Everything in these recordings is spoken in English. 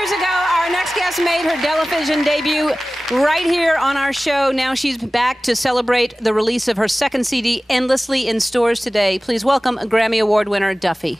years ago, our next guest made her television debut right here on our show. Now she's back to celebrate the release of her second CD, endlessly in stores today. Please welcome Grammy Award winner Duffy.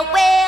Well,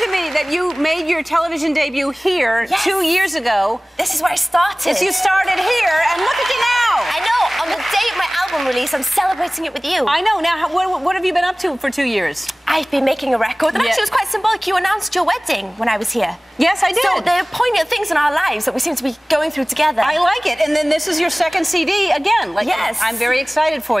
to me that you made your television debut here Yes. two years ago. This is where I started. Yes, you started here, and look at you now. I know. On the day of my album release, I'm celebrating it with you. I know. Now, what, what have you been up to for two years? I've been making a record, and Yeah. actually, it was quite symbolic. You announced your wedding when I was here. Yes, I did. So there are poignant things in our lives that we seem to be going through together. I like it. And then this is your second CD again. Like, Yes. I'm very excited for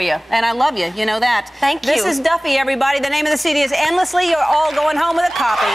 you. And I love you. You know that. Thank you. This is Duffy, everybody. The name of the CD is Endlessly. You're all going home with a copy.